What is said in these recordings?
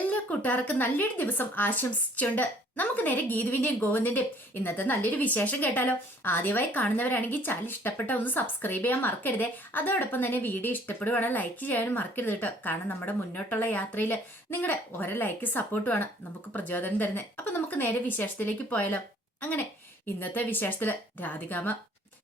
എല്ലാ കൂട്ടുകാർക്കും നല്ലൊരു ദിവസം ആശംസിച്ചുകൊണ്ട് നമുക്ക് നേരെ ഗീതുവിന്റെയും ഗോവിന്ദിന്റെയും ഇന്നത്തെ നല്ലൊരു വിശേഷം കേട്ടാലോ? ആദ്യമായി കാണുന്നവരാണെങ്കിൽ ചാനൽ ഇഷ്ടപ്പെട്ട ഒന്ന് സബ്സ്ക്രൈബ് ചെയ്യാൻ മറക്കരുത്. അതോടൊപ്പം തന്നെ വീഡിയോ ഇഷ്ടപ്പെടുവാണെങ്കിൽ ലൈക്ക് ചെയ്യാനും മറക്കരുത് കേട്ടോ. കാരണം നമ്മുടെ മുന്നോട്ടുള്ള യാത്രയിൽ നിങ്ങളുടെ ഓരോ ലൈക്ക് സപ്പോർട്ടുമാണ് നമുക്ക് പ്രചോദനം തരുന്നത് അപ്പൊ നമുക്ക് നേരെ വിശേഷത്തിലേക്ക് പോയാലോ? അങ്ങനെ ഇന്നത്തെ വിശേഷത്തിൽ രാധികാമ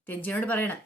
രഞ്ജിനോട് പറയണം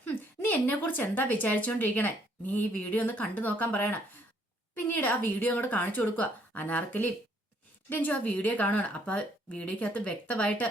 നീ എന്നെ കുറിച്ച് എന്താ വിചാരിച്ചുകൊണ്ടിരിക്കണേ നീ ഈ വീഡിയോ ഒന്ന് കണ്ടു നോക്കാൻ പറയണം. പിന്നീട് ആ വീഡിയോ അങ്ങോട്ട് കാണിച്ചു കൊടുക്കുക അനാർക്കലി രഞ്ജു ആ വീഡിയോ കാണുകയാണ് അപ്പൊ ആ വീഡിയോക്കകത്ത് വ്യക്തമായിട്ട്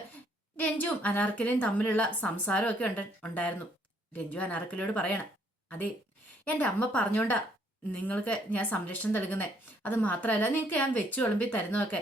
രഞ്ജുവും അനാർക്കലിയും തമ്മിലുള്ള സംസാരമൊക്കെ ഉണ്ട് ഉണ്ടായിരുന്നു. രഞ്ജു അനാർക്കലിയോട് പറയണം അതെ എന്റെ അമ്മ പറഞ്ഞോണ്ടാ നിങ്ങൾക്ക് ഞാൻ സംരക്ഷണം നൽകുന്നത് അത് മാത്രമല്ല നിങ്ങൾക്ക് ഞാൻ വെച്ചു വിളമ്പി തരുന്നതൊക്കെ.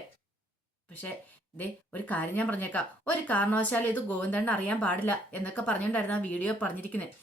പക്ഷെ ദേ ഒരു കാര്യം ഞാൻ പറഞ്ഞേക്കാം. ഒരു കാരണവശാലും ഇത് ഗോവിന്ദൻ അറിയാൻ പാടില്ല എന്നൊക്കെ പറഞ്ഞുകൊണ്ടായിരുന്നു ആ വീഡിയോ പറഞ്ഞിരിക്കുന്നത്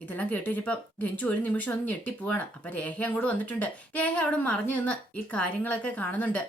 ഇതെല്ലാം കേട്ട് കഴിഞ്ഞപ്പോൾ രഞ്ജു ഒരു നിമിഷം ഒന്ന് ഞെട്ടിപ്പോവാണ്. അപ്പൊ രേഖ അങ്ങോട്ട് വന്നിട്ടുണ്ട്. രേഖ അവിടെ മറിഞ്ഞു നിന്ന് ഈ കാര്യങ്ങളൊക്കെ കാണുന്നുണ്ട്.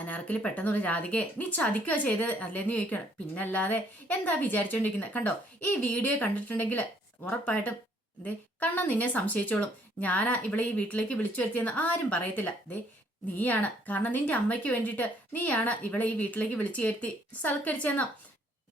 അനാർക്കലി പെട്ടെന്ന് ഒരു രാധികയെ നീ ചതിക്കുക ചെയ്തത് അല്ലേന്ന് ചോദിക്കണം പിന്നല്ലാതെ എന്താ വിചാരിച്ചോണ്ടിരിക്കുന്നത് കണ്ടോ ഈ വീഡിയോ കണ്ടിട്ടുണ്ടെങ്കിൽ ഉറപ്പായിട്ടും ദേ കണ്ണ നിന്നെ സംശയിച്ചോളും. ഞാനാ ഇവിടെ ഈ വീട്ടിലേക്ക് വിളിച്ചു വരുത്തിയെന്ന് ആരും പറയത്തില്ല. ദേ നീയാണ്. കാരണം നിന്റെ അമ്മയ്ക്ക് വേണ്ടിയിട്ട് നീയാണ് ഇവളെ ഈ വീട്ടിലേക്ക് വിളിച്ചു കയറ്റി സൽക്കരിച്ചെന്നോ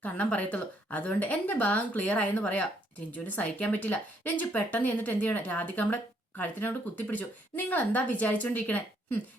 കണ്ണം പറയത്തുള്ളൂ. അതുകൊണ്ട് എന്റെ ഭാഗം ക്ലിയർ ആയെന്ന് പറയാം. രഞ്ജുവിന് സഹിക്കാൻ പറ്റില്ല. രഞ്ജു പെട്ടെന്ന് എന്നിട്ട് എന്ത് ചെയ്യണം? രാധിക നമ്മുടെ കഴുത്തിനോട് കുത്തിപ്പിടിച്ചു. നിങ്ങൾ എന്താ വിചാരിച്ചോണ്ടിരിക്കണേ?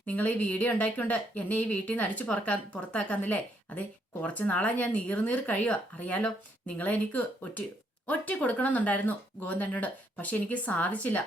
നിങ്ങൾ ഈ വീഡിയോ ഉണ്ടാക്കിക്കൊണ്ട് എന്നെ ഈ വീട്ടിൽ നിന്ന് അടിച്ചു പുറക്കാൻ പുറത്താക്കാന്നില്ലേ? അതെ കുറച്ച് നാളെ ഞാൻ നീർ നീർ കഴിയുക. അറിയാലോ നിങ്ങളെ എനിക്ക് ഒറ്റ ഒറ്റ കൊടുക്കണമെന്നുണ്ടായിരുന്നു ഗോവിന്ദനോട്. പക്ഷെ എനിക്ക് സാധിച്ചില്ല.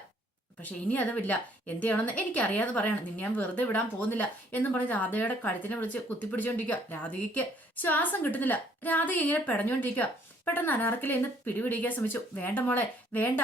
പക്ഷെ ഇനി അതുമില്ല എന്ത് ചെയ്യണമെന്ന് എനിക്കറിയാതെ പറയണം. നിന്നെ ഞാൻ വെറുതെ വിടാൻ പോകുന്നില്ല എന്നും പറഞ്ഞ് രാധയുടെ കഴുത്തിനെ വിളിച്ച് കുത്തിപ്പിടിച്ചോണ്ടിരിക്കുക രാധികയ്ക്ക് ശ്വാസം കിട്ടുന്നില്ല. രാധിക ഇങ്ങനെ പെടഞ്ഞോണ്ടിരിക്കുക പെട്ടെന്ന് അനാർക്കിലെ എന്ന് പിടിപിടിക്കാൻ ശ്രമിച്ചു. വേണ്ട മോളെ വേണ്ട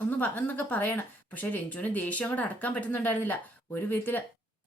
ഒന്ന് എന്നൊക്കെ പറയണം. പക്ഷെ രഞ്ജുവിന് ദേഷ്യം അങ്ങോട്ട് അടക്കാൻ പറ്റുന്നുണ്ടായിരുന്നില്ല. ഒരു വിധത്തിൽ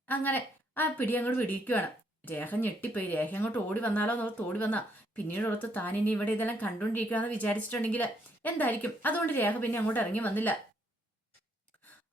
അങ്ങനെ ആ പിടി അങ്ങോട്ട് പിടിക്കുകയാണ് രേഖ ഞെട്ടിപ്പോയി. രേഖ അങ്ങോട്ട് ഓടി വന്നാലോ എന്നോർത്ത് ഓടി വന്നാ. പിന്നീട് ഓർത്ത് താൻ ഇനി ഇവിടെ ഇതെല്ലാം കണ്ടുകൊണ്ടിരിക്കുകയെന്ന് വിചാരിച്ചിട്ടുണ്ടെങ്കിൽ എന്തായിരിക്കും? അതുകൊണ്ട് രേഖ പിന്നെ അങ്ങോട്ട് ഇറങ്ങി വന്നില്ല.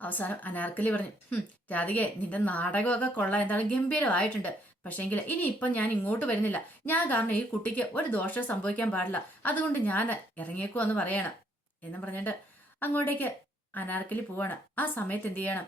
അവസാനം അനാർക്കലി പറഞ്ഞു "ഹും, രാധികെ നിന്റെ നാടകമൊക്കെ കൊള്ളാം എന്തായാലും ഗംഭീരമായിട്ടുണ്ട്. പക്ഷേങ്കിൽ ഇനി ഇപ്പം ഞാൻ ഇങ്ങോട്ട് വരുന്നില്ല. ഞാൻ കാരണം ഈ കുട്ടിക്ക് ഒരു ദോഷം സംഭവിക്കാൻ പാടില്ല. അതുകൊണ്ട് ഞാൻ ഇറങ്ങിയേക്കോ എന്ന് പറയണം. എന്ന് പറഞ്ഞിട്ട് അങ്ങോട്ടേക്ക് അനാർക്കലി പോവാണ്. ആ സമയത്ത് എന്ത് ചെയ്യണം?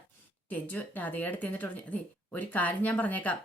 രഞ്ജു രാധികയുടെ അടുത്ത് എന്നിട്ട് പറഞ്ഞു അതെ ഒരു കാര്യം ഞാൻ പറഞ്ഞേക്കാം.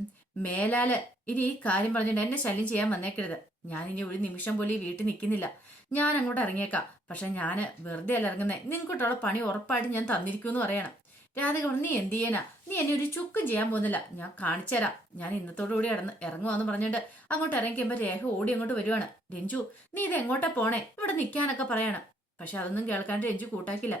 മേലാൽ ഇനി ഈ കാര്യം പറഞ്ഞിട്ട് എന്നെ ശല്യം ചെയ്യാൻ വന്നേക്കരുത്. ഞാൻ ഇനി ഒരു നിമിഷം പോലും ഈ വീട്ടിൽ നിൽക്കുന്നില്ല. ഞാൻ അങ്ങോട്ട് ഇറങ്ങിയേക്കാം. പക്ഷെ ഞാൻ വെറുതെ അല്ല ഇറങ്ങുന്നത് നിങ്ങൾക്കിട്ടുള്ള പണി ഉറപ്പായിട്ട് ഞാൻ തന്നിരിക്കുമെന്ന് പറയണം. രാധിക നീ എന്ത് ചെയ്യാനാ? നീ എന്നെ ഒരു ചുക്കും ചെയ്യാൻ പോകുന്നില്ല. ഞാൻ കാണിച്ചുതരാം ഞാൻ ഇന്നത്തോടുകൂടി ഇടന്ന് ഇറങ്ങുവാന്ന് പറഞ്ഞിട്ട് അങ്ങോട്ട് ഇറങ്ങിക്കുമ്പോൾ രേഖ ഓടി അങ്ങോട്ട് വരുവാണ്. രഞ്ജു നീ ഇത് എങ്ങോട്ടാ പോണേ? ഇവിടെ നിൽക്കാനൊക്കെ പറയണം. പക്ഷെ അതൊന്നും കേൾക്കാണ്ട് രഞ്ജു കൂട്ടാക്കില്ല.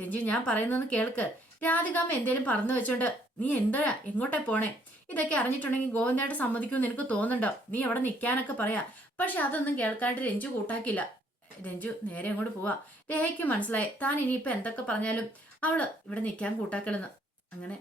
രഞ്ജു ഞാൻ പറയുന്നതെന്ന് കേൾക്ക്. രാധികാമ്മ എന്തേലും പറഞ്ഞു വെച്ചോണ്ട് നീ എന്താ എങ്ങോട്ടേ പോണേ? ഇതൊക്കെ അറിഞ്ഞിട്ടുണ്ടെങ്കിൽ ഗോവിന്ദായിട്ട് സമ്മതിക്കുമെന്ന് എനിക്ക് തോന്നുന്നുണ്ടോ? നീ അവിടെ നിൽക്കാനൊക്കെ പറയാ. പക്ഷെ അതൊന്നും കേൾക്കാണ്ട് രഞ്ജു കൂട്ടാക്കില്ല. രഞ്ജു നേരെ അങ്ങോട്ട് പോവാ. രേഖയ്ക്ക് മനസ്സിലായി താൻ ഇനിയിപ്പോ എന്തൊക്കെ പറഞ്ഞാലും അവൾ ഇവിടെ നിൽക്കാൻ കൂട്ടാക്കലെന്ന്. അങ്ങനെ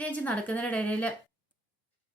രഞ്ജു നടക്കുന്നതിനിടയിൽ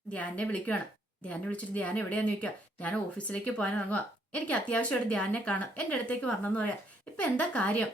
ധ്യാനെ വിളിക്കുകയാണ് ധ്യാനെ വിളിച്ചിട്ട് ധ്യാനം എവിടെയാന്ന് ചോദിക്കുക? ഞാൻ ഓഫീസിലേക്ക് പോകാൻ ഇറങ്ങുക എനിക്ക് അത്യാവശ്യമായിട്ട് ധ്യാനെ കാണാം എന്റെ അടുത്തേക്ക് വരണമെന്ന് പറയാം. ഇപ്പൊ എന്താ കാര്യം?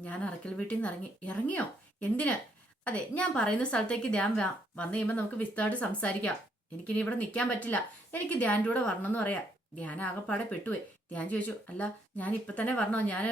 ഞാൻ അറക്കൽ വീട്ടിൽ നിന്ന് ഇറങ്ങി. ഇറങ്ങിയോ? എന്തിന്? അതെ ഞാൻ പറയുന്ന സ്ഥലത്തേക്ക് ധ്യാൻ വാ- വന്നു കഴിയുമ്പോൾ നമുക്ക് വിസ്തമായിട്ട് സംസാരിക്കാം. എനിക്കിനി ഇവിടെ നിൽക്കാൻ പറ്റില്ല. എനിക്ക് ധ്യാന്റെ കൂടെ വരണമെന്ന് പറയാം. ധ്യാൻ ആകെപ്പാടെ പെട്ടുപോയി. ധ്യാൻ ചോദിച്ചു അല്ല ഞാൻ ഇപ്പൊ തന്നെ പറഞ്ഞോ ഞാൻ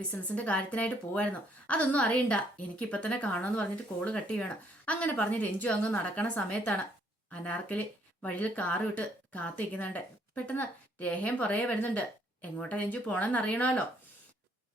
ബിസിനസിന്റെ കാര്യത്തിനായിട്ട് പോവായിരുന്നു. അതൊന്നും അറിയണ്ട. എനിക്ക് ഇപ്പൊ തന്നെ കാണുമെന്ന് പറഞ്ഞിട്ട് കോൾ കട്ട് ചെയ്യണം. അങ്ങനെ പറഞ്ഞ് രഞ്ജു അങ്ങ് നടക്കണ സമയത്താണ് അനാർക്കലി വഴിയിൽ കാറ് വിട്ട് കാത്തിരിക്കുന്നുണ്ട്. പെട്ടെന്ന് രേഖയും പുറകെ വരുന്നുണ്ട്. എങ്ങോട്ടാ രഞ്ജു പോണെന്ന് അറിയണമല്ലോ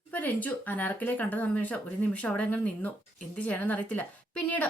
ഇപ്പൊ രഞ്ജു അനാർക്കലെ കണ്ട നിമിഷം ഒരു നിമിഷം അവിടെ അങ്ങനെ നിന്നു. എന്ത് ചെയ്യണമെന്ന് അറിയത്തില്ല. പിന്നീട്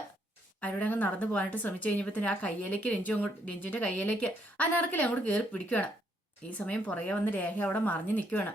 അവരുടെ അങ്ങ് നടന്നു പോകാനായിട്ട് ശ്രമിച്ചു കഴിഞ്ഞപ്പോഴത്തേന് ആ കയ്യിലേക്ക് രഞ്ജു അങ്ങോട്ട് രഞ്ജുവിന്റെ കയ്യിലേക്ക് അനാർക്കലെ അങ്ങോട്ട് കയറി പിടിക്കുകയാണ് ഈ സമയം പുറകെ വന്ന് രേഖ അവിടെ മറിഞ്ഞു നിൽക്കുകയാണ്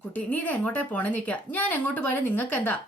കുട്ടി നീ ഇത് എങ്ങോട്ടേ പോണേ? നിൽക്കുക ഞാൻ എങ്ങോട്ട് പോയാലും നിങ്ങൾക്ക് എന്താ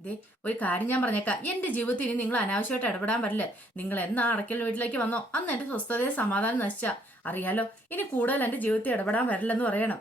ദേ ഒരു കാര്യം ഞാൻ പറഞ്ഞേക്കാം. എന്റെ ജീവിതത്തിൽ ഇനി നിങ്ങൾ അനാവശ്യമായിട്ട് ഇടപെടാൻ പറ്റില്ല. നിങ്ങൾ എന്നാ അടക്കൽ വീട്ടിലേക്ക് വന്നോ? അന്ന് എന്റെ സ്വസ്ഥതയെ സമാധാനം നശിച്ച. അറിയാലോ ഇനി കൂടുതൽ എന്റെ ജീവിതത്തിൽ ഇടപെടാൻ വരില്ലെന്ന് പറയണം.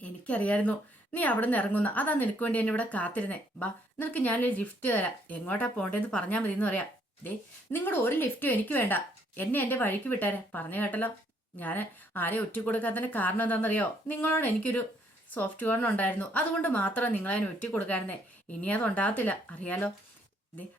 എനിക്കറിയായിരുന്നു. നീ അവിടെ നിന്ന് ഇറങ്ങുന്ന. അതാ നിനക്ക് വേണ്ടി എന്നെ ഇവിടെ കാത്തിരുന്നേ. ബാ നിനക്ക് ഞാനൊരു ലിഫ്റ്റ് തരാം. എങ്ങോട്ടാ പോണ്ടേന്ന് പറഞ്ഞാൽ മതി എന്ന് പറയാം. ദേ നിങ്ങളുടെ ഒരു ലിഫ്റ്റും എനിക്ക് വേണ്ട. എന്നെ എന്റെ വഴിക്ക് വിട്ടേരെ. പറഞ്ഞു കേട്ടല്ലോ. ഞാൻ ആരെ ഒറ്റ കൊടുക്കാത്തതിന് കാരണം എന്താണെന്നറിയോ? നിങ്ങളോട് എനിക്കൊരു സോഫ്റ്റ് കോർണർ ഉണ്ടായിരുന്നു. അതുകൊണ്ട് മാത്രം നിങ്ങളെ ഒറ്റ കൊടുക്കായിരുന്നേ ഇനി അത് ഉണ്ടാകത്തില്ല. അറിയാലോ?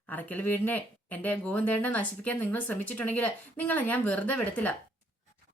അറക്കൽ വീടിനെ എന്റെ ഗോവിന്ദേണ്ണെ നശിപ്പിക്കാൻ നിങ്ങൾ ശ്രമിച്ചിട്ടുണ്ടെങ്കിൽ നിങ്ങളെ ഞാൻ വെറുതെ വിടത്തില്ല.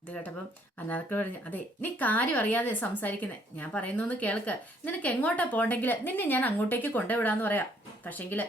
ഇത് കേട്ടപ്പം അനാർക്ക് പറഞ്ഞു അതെ നീ കാര്യം അറിയാതെ സംസാരിക്കുന്നേ. ഞാൻ പറയുന്നു കേൾക്ക്. നിനക്ക് എങ്ങോട്ടാ പോണ്ടെങ്കിൽ നിന്നെ ഞാൻ അങ്ങോട്ടേക്ക് കൊണ്ടുവിടാന്ന് പറയാം. പക്ഷെങ്കിൽ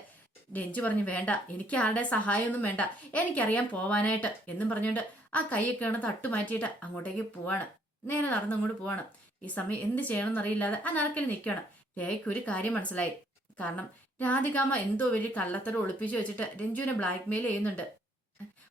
രഞ്ജു പറഞ്ഞു വേണ്ട എനിക്ക് ആരുടെ സഹായമൊന്നും വേണ്ട. എനിക്കറിയാൻ പോവാനായിട്ട് എന്നും പറഞ്ഞുകൊണ്ട് ആ കൈയൊക്കെ ആണ് തട്ടു മാറ്റിയിട്ട് അങ്ങോട്ടേക്ക് പോവാണ്. നേരെ നടന്ന് അങ്ങോട്ട് പോവാണ്. ഈ സമയം എന്ത് ചെയ്യണമെന്ന് അറിയില്ലാതെ ആ നരക്കിൽ നിൽക്കുകയാണ്. രേഖയ്ക്ക് ഒരു കാര്യം മനസ്സിലായി. കാരണം രാധികാമ എന്തോ വലിയ കള്ളത്തരം ഒളിപ്പിച്ചു വെച്ചിട്ട് രഞ്ജുവിനെ ബ്ലാക്ക് മെയിൽ ചെയ്യുന്നുണ്ട്.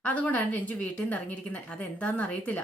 അതുകൊണ്ടാണ് രഞ്ജു വീട്ടിൽ നിന്ന് ഇറങ്ങിയിരിക്കുന്നത്. അതെന്താണെന്ന് അറിയത്തില്ല.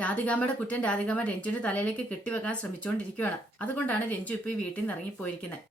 രാധികാമയുടെ കുറ്റം രാധികാമ രഞ്ജുവിന്റെ തലയിലേക്ക് കെട്ടിവെക്കാൻ ശ്രമിച്ചുകൊണ്ടിരിക്കുകയാണ്. അതുകൊണ്ടാണ് രഞ്ജു ഇപ്പോൾ ഈ വീട്ടിൽ നിന്ന് ഇറങ്ങിപ്പോയിരിക്കുന്നത്.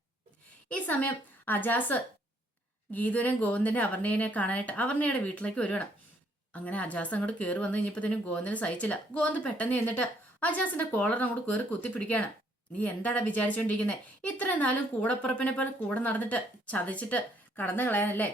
ഈ സമയം അജാസ് ഗീതുവിനും ഗോവിന്ദന്റെ അവർണയെ കാണാനായിട്ട് അവർണയുടെ വീട്ടിലേക്ക് വരുവാണ്. അങ്ങനെ അജാസ് അങ്ങോട്ട് കയറി വന്നു കഴിഞ്ഞപ്പോഴത്തേനും ഗോവിന്ദന് സഹിച്ചില്ല. ഗോവിന്ദ് പെട്ടെന്ന് എന്നിട്ട് അജാസിന്റെ കോളർ അങ്ങോട്ട് കയറി കുത്തിപ്പിടിക്കുകയാണ്. നീ എന്താടാ വിചാരിച്ചോണ്ടിരിക്കുന്നത് ഇത്രയും നാളും കൂടപ്പുറപ്പിനെ പോലെ കൂടെ നടന്നിട്ട് ചതിച്ചിട്ട് കടന്നു കളയാനല്ലേ?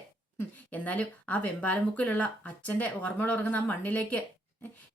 എന്നാലും ആ വെമ്പാലമുക്കിലുള്ള അച്ഛന്റെ ഓർമ്മകൾ ഉറങ്ങുന്ന ആ മണ്ണിലേക്ക്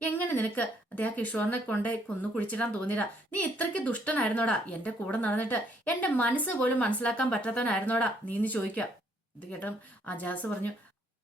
എങ്ങനെ നിനക്ക്? അദ്ദേഹം കിഷോറിനെ കൊണ്ട് കൊന്നു കുഴിച്ചിടാൻ തോന്നിയടാ നീ ഇത്രയ്ക്ക് ദുഷ്ടനായിരുന്നോടാ. എന്റെ കൂടെ നടന്നിട്ട് എന്റെ മനസ്സ് പോലും മനസ്സിലാക്കാൻ പറ്റാത്തവനായിരുന്നോടാ നീ എന്ന് ചോദിക്കുക. ഇത് കേട്ടോ അജാസ് പറഞ്ഞു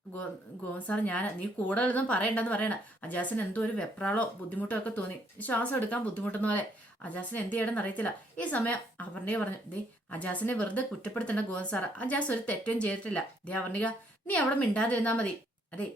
ഗോ ഗോവൻ സാർ ഞാൻ നീ കൂടുതലൊന്നും പറയണ്ടെന്ന് പറയണ അജാസിന് എന്തോ ഒരു വെപ്രാളോ ബുദ്ധിമുട്ടോ ഒക്കെ തോന്നി. ശ്വാസം എടുക്കാൻ ബുദ്ധിമുട്ടെന്ന് പോലെ. അജാസിന് എന്ത് ചെയ്യണമെന്ന് അറിയത്തില്ല. ഈ സമയം അപർണിക പറഞ്ഞു ദേ അജാസിനെ വെറുതെ കുറ്റപ്പെടുത്തേണ്ട ഗോവൻ സാർ അജാസ് ഒരു തെറ്റും ചെയ്തിട്ടില്ല. ദേ അവർണിക നീ അവിടെ മിണ്ടാതിരുന്നാ മതി. അതെ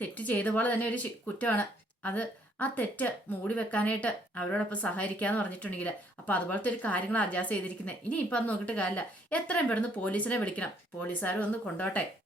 തെറ്റ് ചെയ്ത പോലെ തന്നെ ഒരു കുറ്റമാണ്. അത് ആ തെറ്റ് മൂടി വെക്കാനായിട്ട് അവരോടൊപ്പം സഹകരിക്കാന്ന് പറഞ്ഞിട്ടുണ്ടെങ്കിൽ അപ്പൊ അതുപോലത്തെ ഒരു കാര്യങ്ങൾ അജാസ് ചെയ്തിരിക്കുന്നത് ഇനി ഇപ്പൊ അത് നോക്കിയിട്ട് കാര്യമില്ല. എത്രയും പെട്ടെന്ന് പോലീസിനെ വിളിക്കണം. പോലീസുകാരും ഒന്ന് കൊണ്ടോട്ടെ.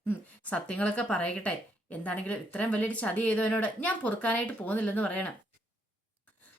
സത്യങ്ങളൊക്കെ പറയട്ടെ. എന്താണെങ്കിലും ഇത്രയും വലിയൊരു ചതി ചെയ്തവനോട് ഞാൻ പൊറുക്കാനായിട്ട് പോകുന്നില്ലെന്ന് പറയണം.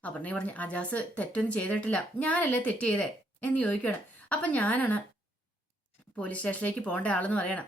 അപർണ പറഞ്ഞു അജാസ് തെറ്റൊന്നും ചെയ്തിട്ടില്ല. ഞാനല്ലേ തെറ്റ് ചെയ്തേ? എന്ന് ചോദിക്കുകയാണ് അപ്പൊ ഞാനാണ് പോലീസ് സ്റ്റേഷനിലേക്ക് പോകേണ്ട ആളെന്ന് പറയണം.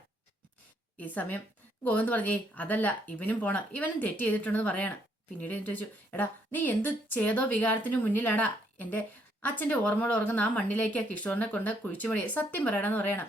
ഈ സമയം ഗോവിന്ദ് പറഞ്ഞേ അതല്ല ഇവനും പോണം. ഇവനും തെറ്റ് ചെയ്തിട്ടുണ്ടെന്ന് പറയണം. പിന്നീട് എന്നിട്ട് ചോദിച്ചു എടാ നീ എന്ത് ചെയ്തോ വികാരത്തിന് മുന്നിലാടാ? എന്റെ അച്ഛന്റെ ഓർമ്മകൾ ഉറങ്ങുന്ന ആ മണ്ണിലേക്ക് ആ കിഷോറിനെ കൊണ്ട് കുഴിച്ചു മടിയെ സത്യം പറയണമെന്ന് പറയണം.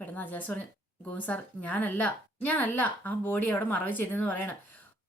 പെട്ടെന്ന് അജാസ് പറഞ്ഞു ഗോവിന്ദ് സാർ ഞാനല്ല ഞാനല്ല ആ ബോഡി അവിടെ മറവ് ചെയ്തെന്ന് പറയണം.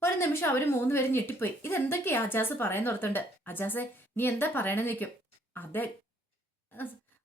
ഒരു നിമിഷം അവർ മൂന്നുപേരും ഞെട്ടിപ്പോയി. ഇതെന്തൊക്കെയാ? അജാസ് പറയുന്ന ഓർത്തുണ്ട്. അജാസെ നീ എന്താ പറയണെന്ന് നിൽക്കും അതെ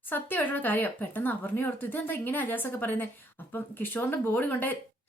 സത്യമായിട്ടുള്ള കാര്യം. പെട്ടെന്ന് അവർണി ഓർത്തു. ഇതെന്താ ഇങ്ങനെ അജാസൊക്കെ പറയുന്നത് അപ്പം കിഷോറിന്റെ ബോഡി കൊണ്ട്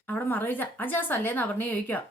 അവിടെ മറവിച്ച അജാസ് അല്ലേന്ന് അവർണയെ ചോദിക്കുക.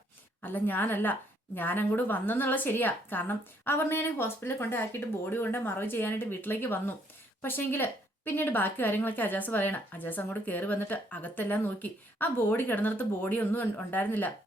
അല്ല ഞാനല്ല. ഞാൻ അങ്ങോട്ട് വന്നെന്നുള്ളത് ശരിയാ. കാരണം അവർണയെ ഹോസ്പിറ്റലിൽ കൊണ്ട് ആക്കിയിട്ട് ബോഡി കൊണ്ട് മറവ് ചെയ്യാനായിട്ട് വീട്ടിലേക്ക് വന്നു. പക്ഷേങ്കിൽ പിന്നീട് ബാക്കി കാര്യങ്ങളൊക്കെ അജാസ് പറയണം. അജാസ് അങ്ങോട്ട് കയറി വന്നിട്ട് അകത്തെല്ലാം നോക്കി. ആ ബോഡി കിടന്നിടത്ത് ബോഡി ഒന്നും ഉണ്ടായിരുന്നില്ല.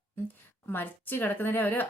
മരിച്ചു കിടക്കുന്നതിന്റെ ഒരു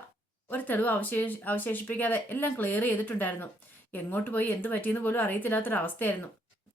ഒരു തെളിവ് അവശേഷി അവശേഷിപ്പിക്കാതെ എല്ലാം ക്ലിയർ ചെയ്തിട്ടുണ്ടായിരുന്നു. എങ്ങോട്ട് പോയി എന്ത് പറ്റിയെന്ന് പോലും അറിയത്തില്ലാത്തൊരവസ്ഥയായിരുന്നു.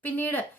പിന്നീട്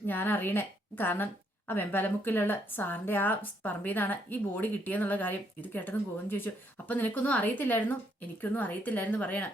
ഞാൻ അറിയണേ കാരണം ആ വെമ്പാലമുക്കിലുള്ള സാറിന്റെ ആ പറമ്പിൽ നിന്നാണ് ഈ ബോഡി കിട്ടിയെന്നുള്ള കാര്യം. ഇത് കേട്ടതും ഗോവൻ ചോദിച്ചു അപ്പൊ നിനക്കൊന്നും അറിയത്തില്ലായിരുന്നു? എനിക്കൊന്നും അറിയത്തില്ലായിരുന്നു പറയണ.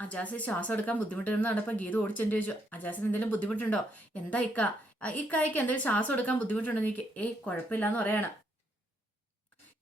അജാസ് ശ്വാസം എടുക്കാൻ ബുദ്ധിമുട്ടുണ്ടെന്ന് കണ്ടപ്പോൾ ഗീത ഓടിച്ചെന്ന് ചോദിച്ചു അജാസിന് എന്തെങ്കിലും ബുദ്ധിമുട്ടുണ്ടോ? എന്താ ഇക്ക? ഇക്കായ്ക്ക് എന്തെങ്കിലും ശ്വാസം എടുക്കാൻ ബുദ്ധിമുട്ടുണ്ടോ എനിക്ക് ഏയ് കുഴപ്പമില്ലാന്ന് പറയണം.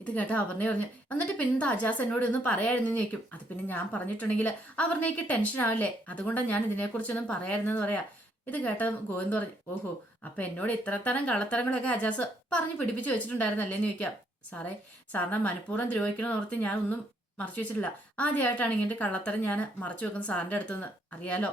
ഇത് കേട്ട അവർണെ പറഞ്ഞു എന്നിട്ട് പിന്നെ അജാസ് എന്നോട് ഒന്നും പറയായിരുന്നു ചോദിക്കും. അത് പിന്നെ ഞാൻ പറഞ്ഞിട്ടുണ്ടെങ്കിൽ അവർണയ്ക്ക് ടെൻഷൻ ആവില്ലേ? അതുകൊണ്ടാണ് ഞാൻ ഇതിനെക്കുറിച്ചൊന്നും പറയായിരുന്നെന്ന് പറയാ. ഇത് കേട്ടത് ഗോവിന്ദ് പറഞ്ഞു ഓഹോ അപ്പൊ എന്നോട് ഇത്രത്തരം കള്ളത്തരങ്ങളൊക്കെ അജാസ് പറഞ്ഞു പിടിപ്പിച്ചു വെച്ചിട്ടുണ്ടായിരുന്നല്ലേ എന്ന് ചോദിക്കാം. സാറേ സാറിനെ മനഃപൂർവം ദ്രോഹിക്കണമെന്ന് ഓർത്ത് ഞാൻ ഒന്നും മറച്ചു വെച്ചിട്ടില്ല. ആദ്യമായിട്ടാണ് ഇങ്ങനെ കള്ളത്തരം ഞാൻ മറച്ചു വെക്കുന്നത് സാറിന്റെ അടുത്തുനിന്ന്. അറിയാലോ?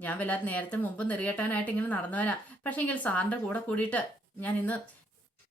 ഞാൻ വല്ലാതെ നേരത്തെ മുമ്പ് നിറയട്ടാനായിട്ട് ഇങ്ങനെ നടന്നവനാ. പക്ഷേങ്കിൽ സാറിന്റെ കൂടെ കൂടിയിട്ട് ഞാൻ ഇന്ന്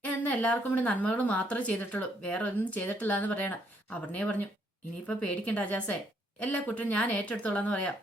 എന്നെ എല്ലാവർക്കും വേണ്ടി നന്മകൾ മാത്രമേ ചെയ്തിട്ടുള്ളൂ. വേറെ ഒന്നും ചെയ്തിട്ടില്ല എന്ന് പറയണം. അവർണയെ പറഞ്ഞു ഇനിയിപ്പോ പേടിക്കണ്ട അജാസേ. എല്ലാ കുറ്റം ഞാൻ ഏറ്റെടുത്തോളാം എന്ന് പറയാം.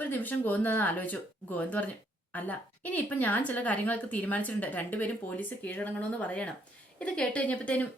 ഒരു നിമിഷം ഗോവിന്ദ് അത് ആലോചിച്ചു. ഗോവിന്ദ് പറഞ്ഞു അല്ല ഇനി ഇപ്പൊ ഞാൻ ചില കാര്യങ്ങളൊക്കെ തീരുമാനിച്ചിട്ടുണ്ട്. രണ്ടുപേരും പോലീസ് കീഴടങ്ങണമെന്ന് പറയണം. ഇത് കേട്ട് കഴിഞ്ഞപ്പോഴത്തേനും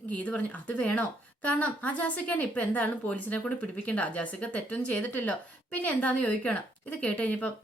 ഗീത് പറഞ്ഞു അത് വേണോ? കാരണം അജാസിക്കാൻ ഇപ്പൊ എന്തായാലും പോലീസിനെ കൂടി പിടിപ്പിക്കണ്ട. അജാസിക്ക തെറ്റൊന്നും ചെയ്തിട്ടില്ലോ. പിന്നെ എന്താന്ന് ചോദിക്കണം? ഇത് കേട്ട് കഴിഞ്ഞപ്പം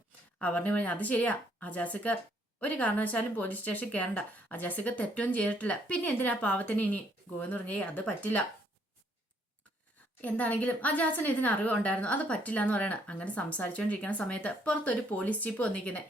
അവർണി പറഞ്ഞു അത് ശരിയാ. അജാസിക്ക ഒരു കാരണവശാലും പോലീസ് സ്റ്റേഷൻ കയറണ്ട. അജാസിക്ക തെറ്റൊന്നും ചെയ്തിട്ടില്ല. പിന്നെ എന്തിനാ പാവത്തിന് ഇനി? ഗോവെന്ന് പറഞ്ഞേ അത് പറ്റില്ല. എന്താണെങ്കിലും അജാസിന് ഇതിന് അറിവ് ഉണ്ടായിരുന്നു അത് പറ്റില്ല എന്ന് പറയണം. അങ്ങനെ സംസാരിച്ചുകൊണ്ടിരിക്കുന്ന സമയത്ത് പുറത്തൊരു പോലീസ് ജീപ്പ് വന്നിരിക്കുന്നത്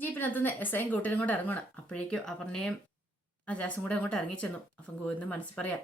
ജീപ്പിനകത്തുനിന്ന് എസ് ഐയും കൂട്ടരും കൂടെ ഇറങ്ങണം അപ്പോഴേക്കും അപർണയും അജാസും കൂടെ അങ്ങോട്ട് ഇറങ്ങിച്ചെന്നു അപ്പം ഗോവിന്ദ് മനസ്സിൽ പറയാം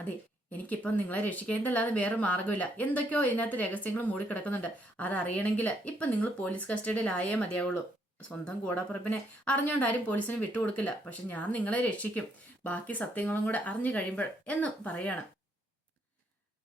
അതെ എനിക്കിപ്പം നിങ്ങളെ രക്ഷിക്കേണ്ടല്ലാതെ വേറെ മാർഗമില്ല. എന്തൊക്കെയോ ഇതിനകത്ത് രഹസ്യങ്ങൾ മൂടിക്കിടക്കുന്നുണ്ട്. അതറിയണമെങ്കിൽ ഇപ്പം നിങ്ങൾ പോലീസ് കസ്റ്റഡിയിലായേ മതിയാവുള്ളൂ. സ്വന്തം കൂടാപ്പുറപ്പിനെ അറിഞ്ഞുകൊണ്ട് ആരും പോലീസിന് വിട്ടുകൊടുക്കില്ല. പക്ഷെ ഞാൻ നിങ്ങളെ രക്ഷിക്കും. ബാക്കി സത്യങ്ങളും കൂടെ അറിഞ്ഞു കഴിയുമ്പോൾ എന്ന് പറയാണ്.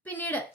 പിന്നീട്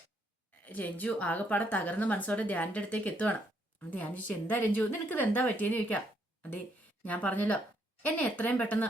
രഞ്ജു ആകെപ്പാടെ തകർന്ന മനസ്സോടെ ധ്യാനിന്റെ അടുത്തേക്ക് എത്തുവാണ്. ധ്യാൻ ചോദിച്ചു എന്താ രഞ്ജു? നിനക്കിത് എന്താ പറ്റിയെന്ന് ചോദിക്കാം. അതെ ഞാൻ പറഞ്ഞല്ലോ എന്നെ എത്രയും പെട്ടെന്ന്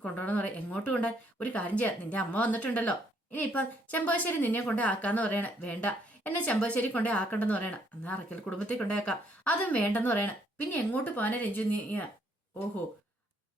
കൊണ്ടുപോകണമെന്ന് പറയാം. എങ്ങോട്ട് കൊണ്ട് ഒരു കാര്യം ചെയ്യാം. നിന്റെ അമ്മ വന്നിട്ടുണ്ടല്ലോ. ഇനി ഇപ്പൊ ചെമ്പാശ്ശേരി നിന്നെ കൊണ്ടേ ആക്കാന്ന് പറയണേ. വേണ്ട. എന്നെ ചെമ്പാശ്ശേരി കൊണ്ടേ ആക്കണ്ടെന്ന് പറയണം. എന്നാ അറക്കൽ കുടുംബത്തിൽ കൊണ്ടേ ആക്കാം. അതും വേണ്ടെന്ന് പറയണേ. പിന്നെ എങ്ങോട്ട് പോകാനാ രഞ്ജു? നീ ഓഹോ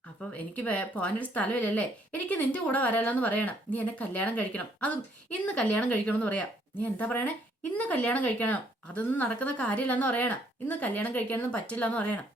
അപ്പം എനിക്ക് പോകാനൊരു സ്ഥലമില്ലല്ലേ? എനിക്ക് നിന്റെ കൂടെ വരാലോന്ന് പറയണം. നീ എന്നെ കല്യാണം കഴിക്കണം. അതും ഇന്ന് കല്യാണം കഴിക്കണം എന്ന് പറയാം. നീ എന്താ പറയണേ? ഇന്ന് കല്യാണം കഴിക്കണം. അതൊന്നും നടക്കുന്ന കാര്യമില്ലെന്ന് പറയണം. ഇന്ന് കല്യാണം കഴിക്കാനൊന്നും പറ്റില്ല എന്ന് പറയണം.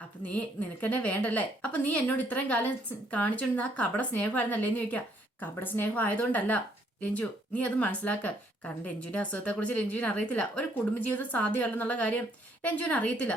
അപ്പൊ നീ നിനക്കെന്നെ വേണ്ടല്ലേ? അപ്പൊ നീ എന്നോട് ഇത്രയും കാലം കാണിച്ചോണ്ട് ആ കപട സ്നേഹമായിരുന്നല്ലേ എന്ന് ചോദിക്കാം. കപട സ്നേഹം ആയതുകൊണ്ടല്ല. രഞ്ജു നീ അത് മനസ്സിലാക്കുക കാരണം രഞ്ജുവിന്റെ അസുഖത്തെ കുറിച്ച് രഞ്ജുവിന് അറിയത്തില്ല. ഒരു കുടുംബജീവിതം സാധ്യമല്ലെന്നുള്ള കാര്യം രഞ്ജുവിന് അറിയത്തില്ല.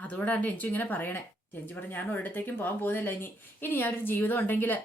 അതുകൊണ്ടാണ് രഞ്ജു ഇങ്ങനെ പറയണേ. രഞ്ജു പറഞ്ഞു ഞാൻ ഒരിടത്തേക്കും പോകാൻ പോകുന്നില്ല ഇനി. ഇനി ഞാൻ ഒരു ജീവിതം ഉണ്ടെങ്കിൽ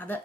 അത്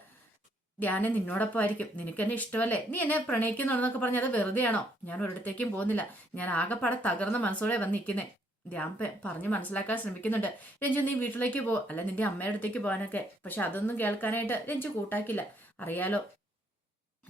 ധ്യാനം നിന്നോടൊപ്പം ആയിരിക്കും. നിനക്ക് എന്നെ ഇഷ്ടമല്ലേ? നീ എന്നെ പ്രണയിക്കുന്നുണ്ടെന്നൊക്കെ പറഞ്ഞ് അത് വെറുതെയാണോ? ഞാൻ ഒരിടത്തേക്കും പോകുന്നില്ല. ഞാൻ ആകെപ്പാടെ തകർന്ന മനസ്സോടെ വന്ന് നിൽക്കുന്നേ. ധ്യാൻ പറഞ്ഞ് മനസ്സിലാക്കാൻ ശ്രമിക്കുന്നുണ്ട്. രഞ്ജു നീ വീട്ടിലേക്ക് പോ. അല്ല നിന്റെ അമ്മയുടെ അടുത്തേക്ക് പോകാനൊക്കെ. പക്ഷെ അതൊന്നും കേൾക്കാനായിട്ട് രഞ്ജു കൂട്ടാക്കില്ല. അറിയാലോ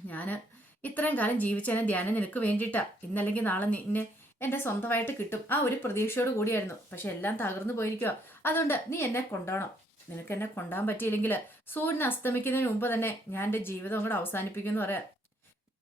ഞാൻ ഇത്രയും കാലം ജീവിച്ചതിനെ ധ്യാനം നിനക്ക് വേണ്ടിയിട്ടാ. ഇന്നല്ലെങ്കിൽ നാളെ നിന്നെ എന്റെ സ്വന്തമായിട്ട് കിട്ടും. ആ ഒരു പ്രതീക്ഷയോട് കൂടിയായിരുന്നു. പക്ഷെ എല്ലാം തകർന്നു പോയിരിക്കുക അതുകൊണ്ട് നീ എന്നെ കൊണ്ടുപോകണം നിനക്ക് എന്നെ കൊണ്ടാൻ പറ്റിയില്ലെങ്കിൽ സൂര്യൻ അസ്തമിക്കുന്നതിന് മുമ്പ് തന്നെ ഞാൻ എന്റെ ജീവിതം കൂടെ അവസാനിപ്പിക്കുമെന്ന് പറയാം.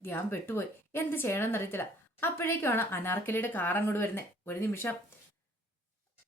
ഞാൻ പെട്ടുപോയി. എന്ത് ചെയ്യണമെന്ന് അറിയത്തില്ല അപ്പോഴേക്കുമാണ് അനാർക്കലിയുടെ കാർ അങ്ങോട്ട് വരുന്നത്. ഒരു നിമിഷം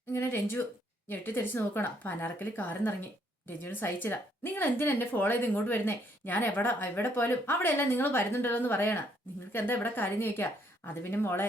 ഇങ്ങനെ രഞ്ജു ഞെട്ടിത്തെരിച്ച് നോക്കണം അപ്പൊ അനാർക്കലി കാറിന്നിറങ്ങി. രഞ്ജുവിന് സഹിച്ചില്ല. നിങ്ങൾ എന്തിനാ എന്നെ ഫോളോ ചെയ്ത് ഇങ്ങോട്ട് വരുന്നേ? ഞാൻ എവിടെ എവിടെ പോയാലും അവിടെയല്ല നിങ്ങൾ വരുന്നുണ്ടല്ലോ എന്ന് പറയണം. നിങ്ങൾക്ക് എന്താ ഇവിടെ കാര്യം ചോദിക്കുക അത് പിന്നെ മോളെ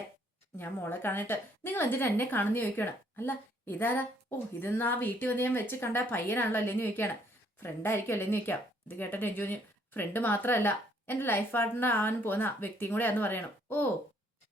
ഞാൻ മോളെ കാണിട്ട്. നിങ്ങൾ എന്തിനാ എന്നെ കാണുന്ന ചോദിക്കുകയാണ്. അല്ല ഇതാരാ? ഓ ഇതെന്ന് ആ വീട്ടിൽ വന്ന് ഞാൻ വെച്ച് കണ്ട പയ്യനാണല്ലോ അല്ലേന്ന് ചോദിക്കുകയാണ്. ഫ്രണ്ട് ആയിരിക്കും അല്ലേന്ന് ചോദിക്കാം. ഇത് കേട്ടിട്ട് എനിക്ക് തോന്നി ഫ്രണ്ട് മാത്രമല്ല എന്റെ ലൈഫ് പാർട്ട്ണർ ആവാൻ പോകുന്ന വ്യക്തിയും കൂടെ പറയണം. ഓ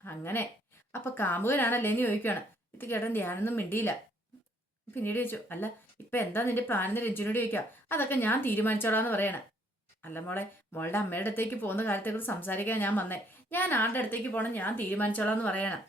അങ്ങനെ. അപ്പൊ കാമുകനാണല്ലേന്ന് ചോദിക്കുകയാണ്. ഇത് കേട്ടൻ ധ്യാനൊന്നും മിണ്ടിയില്ല. പിന്നീട് ചോദിച്ചു അല്ല ഇപ്പൊ എന്താ നിന്റെ പ്ലാൻ എന്ന് രഞ്ജുനോട് ചോദിക്കാം അതൊക്കെ ഞാൻ തീരുമാനിച്ചോളാന്ന് പറയണം. അല്ല മോളെ മോളുടെ അമ്മയുടെ അടുത്തേക്ക് പോകുന്ന കാര്യത്തെക്കുറിച്ച് സംസാരിക്കാൻ ഞാൻ വന്നേ. ഞാൻ ആരുടെ അടുത്തേക്ക് പോകണം ഞാൻ തീരുമാനിച്ചോളാം എന്ന് പറയണം.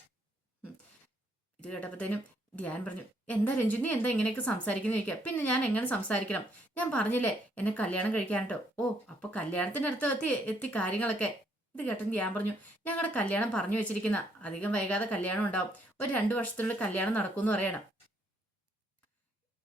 ഇത് കേട്ടപ്പോഴത്തേനും ധ്യാൻ പറഞ്ഞു എന്താ രഞ്ജു നീ എന്താ ഇങ്ങനെയൊക്കെ സംസാരിക്കുന്ന ചോദിക്കുക. പിന്നെ ഞാൻ എങ്ങനെ സംസാരിക്കണം? ഞാൻ പറഞ്ഞില്ലേ എന്നെ കല്യാണം കഴിക്കാനിട്ടോ ഓ അപ്പൊ കല്യാണത്തിന്റെ അടുത്ത് എത്തി എത്തി കാര്യങ്ങളൊക്കെ. ഇത് കേട്ടെന്ന് ധ്യാൻ പറഞ്ഞു ഞങ്ങളുടെ കല്യാണം പറഞ്ഞു വെച്ചിരിക്കുന്ന അധികം വൈകാതെ കല്യാണം ഉണ്ടാവും. ഒരു രണ്ടു വർഷത്തിനുള്ളിൽ കല്യാണം നടക്കുമെന്ന് പറയണം.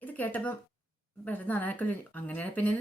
ഇത് കേട്ടപ്പം വെറുതെ അനാക്കൽ അങ്ങനെ പിന്നെ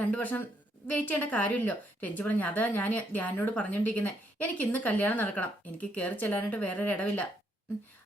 രണ്ടു വർഷം വെയിറ്റ് ചെയ്യേണ്ട കാര്യമില്ലോ. രഞ്ജു പറഞ്ഞു അതാ ഞാൻ ധ്യാനോട് പറഞ്ഞുകൊണ്ടിരിക്കുന്നത് എനിക്ക് ഇന്ന് കല്യാണം നടക്കണം. എനിക്ക് കയറി ചെല്ലാനായിട്ട് വേറൊരു ഇടവില്ല.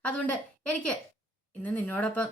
അതുകൊണ്ട് എനിക്ക് ഇന്ന് നിന്നോടൊപ്പം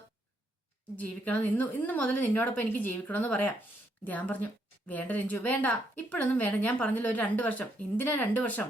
ജീവിക്കണം. ഇന്ന് ഇന്ന് മുതൽ നിന്നോടൊപ്പം എനിക്ക് ജീവിക്കണം എന്ന് പറയാം. ധ്യാൻ പറഞ്ഞു വേണ്ട രഞ്ജു വേണ്ട. ഇപ്പോഴൊന്നും വേണ്ട. ഞാൻ പറഞ്ഞല്ലോ ഒരു രണ്ട് വർഷം. എന്തിനാ രണ്ട് വർഷം.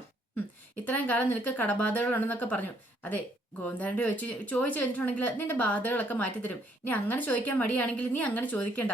ഇത്രയും കാലം നിനക്ക് കടബാധകളുണ്ടെന്നൊക്കെ പറഞ്ഞു. അതെ ഗോവിന്ദാനോട് ചോദിച്ചു ചോദിച്ചു കഴിഞ്ഞിട്ടുണ്ടെങ്കിൽ നിന്റെ ബാധകളൊക്കെ മാറ്റിത്തരും. നീ അങ്ങനെ ചോദിക്കാൻ മടിയാണെങ്കിൽ നീ അങ്ങനെ ചോദിക്കണ്ട.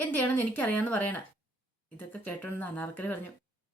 എന്ത് ചെയ്യണമെന്ന് എനിക്കറിയാമെന്ന് പറയണ. ഇതൊക്കെ കേട്ടോണ്ട് അനാർക്കലി പറഞ്ഞു.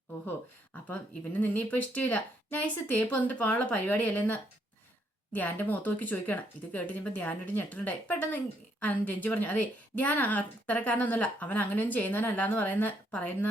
ഓഹോ അപ്പം ഇവന് നിന്നെ ഇപ്പൊ ഇഷ്ടമില്ല നൈസ് തേപ്പ് വന്നിട്ട് പാടുള്ള പരിപാടിയല്ലെന്ന് ധ്യാന്റെ മുഖത്ത് നോക്കി ചോദിക്കണം. ഇത് കേട്ട് കഴിഞ്ഞപ്പോൾ ധ്യാനൊരു ഞെട്ടലുണ്ടായി. പെട്ടെന്ന് രഞ്ജു പറഞ്ഞു അതെ ധ്യാൻ അത്തരക്കാരനൊന്നുമല്ല. അവൻ അങ്ങനെയൊന്നും ചെയ്യുന്നവനല്ല എന്ന് പറയുന്ന പറയുന്ന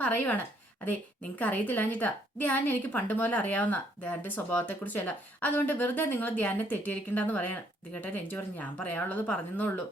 പറയുവാണ്. അതെ നിങ്ങൾക്ക് അറിയത്തില്ല എന്നിട്ടാ ധ്യാൻ എനിക്ക് പണ്ട് മുതൽ അറിയാവുന്ന ധ്യാന്റെ സ്വഭാവത്തെക്കുറിച്ചല്ല. അതുകൊണ്ട് വെറുതെ നിങ്ങൾ ധ്യാനെ തെറ്റിയിരിക്കേണ്ടെന്ന് പറയണം. ഇത് കേട്ടാൽ രഞ്ജു പറഞ്ഞു ഞാൻ പറയാനുള്ളത് പറഞ്ഞെന്നേ ഉള്ളൂ.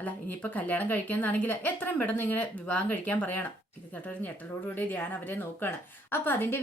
അല്ല ഇനിയിപ്പോൾ കല്യാണം കഴിക്കുന്നതാണെങ്കിൽ എത്രയും പെട്ടെന്ന് ഇങ്ങനെ വിവാഹം കഴിക്കാൻ പറയണം. ഇത് കേട്ടൊരു ഞെട്ടലോടുകൂടി ധ്യാൻ അവരെ നോക്കുകയാണ് അപ്പൊ അതിന്റെ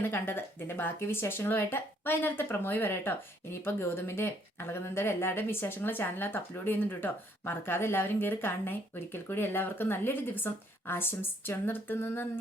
എന്ന് കണ്ടത്. ഇതിന്റെ ബാക്കി വിശേഷങ്ങളുമായിട്ട് വൈകുന്നേരത്തെ പ്രമോയി വരാട്ടോ ഇനിയിപ്പോ ഗൗതമിന്റെ അളകനന്ദയുടെ എല്ലാവരുടെയും വിശേഷങ്ങൾ ചാനലിനകത്ത് അപ്ലോഡ് ചെയ്യുന്നുണ്ട് കേട്ടോ. മറക്കാതെ എല്ലാവരും കയറി കാണണേ. ഒരിക്കൽ കൂടി എല്ലാവർക്കും നല്ലൊരു ദിവസം ആശംസിച്ചു നിർത്തുന്നു. നന്ദി.